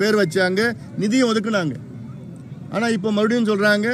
பேர் வச்சாங்க நிதியும் ஒதுக்குனாங்க. ஆனால் இப்போ மறுபடியும் சொல்கிறாங்க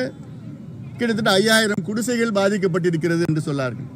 கிட்டத்தட்ட ஐயாயிரம் குடிசைகள் பாதிக்கப்பட்டிருக்கிறது என்று சொல்லார்கள்.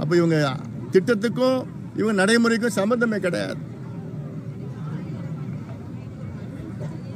அப்போ இவங்க திட்டத்துக்கும் இவங்க நடைமுறைக்கும் சம்பந்தமே கிடையாது.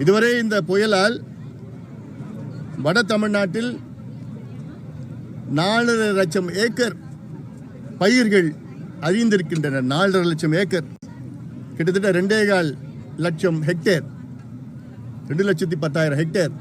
இதுவரை இந்த புயலால் வட தமிழ்நாட்டில் நாலரை லட்சம் ஏக்கர் பயிர்கள் அழிந்திருக்கின்றன. நாலரை லட்சம் ஏக்கர். கிட்டத்தட்ட ரெண்டே கால் லட்சம் ஹெக்டேர். ரெண்டு லட்சத்தி பத்தாயிரம் ஹெக்டேர்.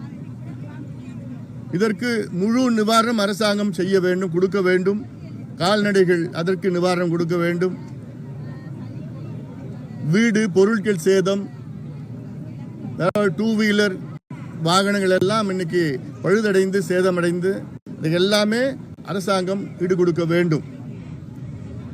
இதற்கு முழு நிவாரணம் அரசாங்கம் செய்ய வேண்டும் கொடுக்க வேண்டும். கால்நடைகள் அதற்கு நிவாரணம் கொடுக்க வேண்டும். வீடு பொருட்கள் சேதம் டூ வீலர் வாகனங்கள் எல்லாம் இன்னைக்கு பழுதடைந்து சேதமடைந்து இது எல்லாமே அரசாங்கம் ஈடு கொடுக்க வேண்டும்.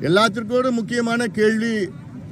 எல்லாத்திற்கோடு முக்கியமான கேள்வி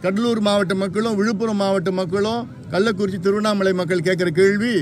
கடலூர் மாவட்ட மக்களும் விழுப்புரம் மாவட்ட மக்களும் கள்ளக்குறிச்சி திருவண்ணாமலை மக்கள் கேட்குற கேள்வி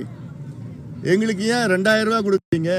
எங்களுக்கு ஏன் ரெண்டாயிரம் ரூபா கொடுக்குறீங்க?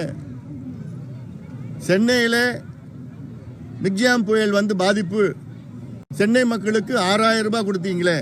சென்னையில் மிக்ஜாம் புயல் வந்து பாதிப்பு சென்னை மக்களுக்கு ஆறாயிரம் ரூபாய் கொடுத்தீங்களே.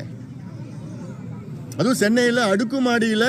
அதுவும் சென்னையில் அடுக்குமாடியில்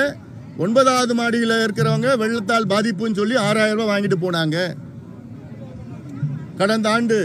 ஒன்பதாவது மாடியில் இருக்கிறவங்க வெள்ளத்தால் பாதிப்புன்னு சொல்லி ஆறாயிரம் ரூபாய் வாங்கிட்டு போனாங்க. கடந்த ஆண்டு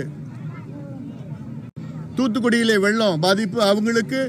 தூத்துக்குடியிலே வெள்ளம் பாதிப்பு அவங்களுக்கு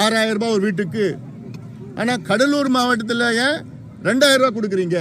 ஆறாயிரம் ரூபாய் ஒரு வீட்டுக்கு. ஆனால் கடலூர் மாவட்டத்தில் ஏன் ரெண்டாயிரம் ரூபாய் கொடுக்குறீங்க?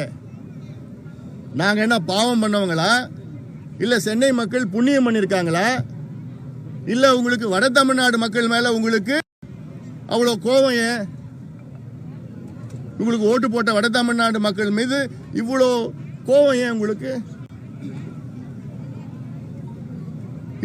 நாங்கள் என்ன பாவம் பண்ணவங்களா? இல்லை சென்னை மக்கள் புண்ணியம் பண்ணியிருக்காங்களா இல்லை உங்களுக்கு வட தமிழ்நாடு மக்கள் மேலே உங்களுக்கு அவ்வளோ கோபம் ஏன்? உங்களுக்கு ஓட்டு போட்ட வட தமிழ்நாடு மக்கள் மீது இவ்வளோ கோபம் ஏன் உங்களுக்கு?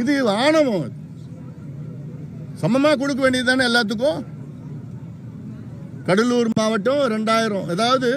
இது ஆணவம். சமமாக கொடுக்க வேண்டியது தானே எல்லாத்துக்கும்? கடலூர் மாவட்டம் ரெண்டாயிரம். ஏதாவது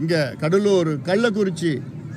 இங்கே கடலூர் கள்ளக்குறிச்சி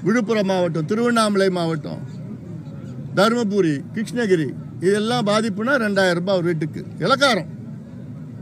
விழுப்புரம் மாவட்டம் திருவண்ணாமலை மாவட்டம் தருமபுரி கிருஷ்ணகிரி இதெல்லாம் பாதிப்புனா ரெண்டாயிரம் ரூபாய் ஒரு வீட்டுக்கு. இலக்காரம்.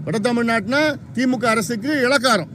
வட தமிழ்நாட்டினா திமுக அரசுக்கு இலக்காரம்.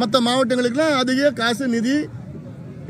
மற்ற மாவட்டங்களுக்குலாம் அதிக காசு நிதி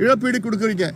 இழப்பீடு கொடுக்குறீங்க.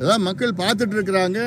இதான் மக்கள் பார்த்துட்டு இருக்கிறாங்க.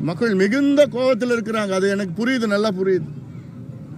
மக்கள் மிகுந்த கோபத்தில் இருக்கிறாங்க. அது எனக்கு புரியுது நல்லா புரியுது.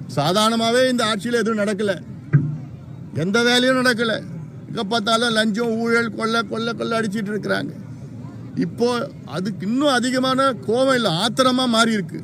சாதாரணமாகவே இந்த ஆட்சியில் எதுவும் நடக்கலை. எந்த வேலையும் நடக்கலை. எங்கே பார்த்தாலும் லஞ்சம் ஊழல் கொள்ளை கொள்ளை கொள்ளை அடிச்சிட்டு இருக்கிறாங்க. இப்போ அதுக்கு இன்னும் அதிகமான கோபம் இல்லை ஆத்திரமாக மாறி இருக்கு.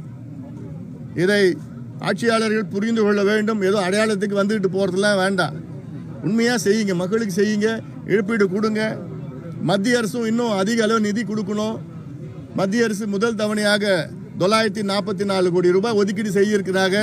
இதை ஆட்சியாளர்கள் புரிந்து கொள்ள வேண்டும். ஏதோ அடையாளத்துக்கு வந்துட்டு போகிறதுலாம் வேண்டாம். உண்மையாக செய்யுங்க மக்களுக்கு செய்யுங்க இழப்பீடு கொடுங்க. மத்திய அரசும் இன்னும் அதிக அளவு நிதி கொடுக்கணும். மத்திய அரசு முதல் தவணையாக தொள்ளாயிரத்தி நாற்பத்தி நாலு கோடி ரூபாய் ஒதுக்கீடு செய்யிருக்கிறாங்க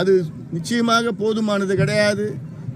அது நிச்சயமாக போதுமானது கிடையாது.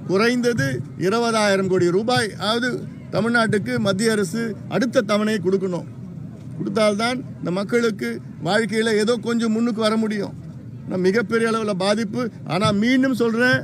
குறைந்தது இருபதாயிரம் கோடி ரூபாய் ஆவது தமிழ்நாட்டுக்கு மத்திய அரசு அடுத்த தவணையை கொடுக்கணும். கொடுத்தால்தான் இந்த மக்களுக்கு வாழ்க்கையில் ஏதோ கொஞ்சம் முன்னுக்கு வர முடியும். ஆனால் மிகப்பெரிய அளவில் பாதிப்பு. ஆனால் மீண்டும் சொல்கிறேன்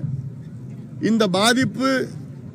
இந்த பாதிப்பு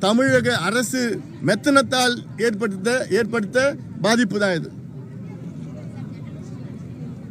தமிழக அரசு மெத்தனத்தால் ஏற்படுத்த ஏற்படுத்த பாதிப்பு தான் இது.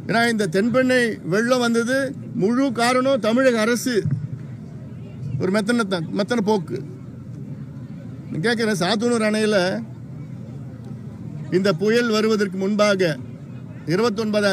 ஏன்னா இந்த தென்பெண்ணை வெள்ளம் வந்தது முழு காரணம் தமிழக அரசு. ஒரு மெத்தன மெத்தன போக்கு. கேட்குறேன் சாத்தனூர் அணையில் இந்த புயல் வருவதற்கு முன்பாக இருபத்தொன்பதாம்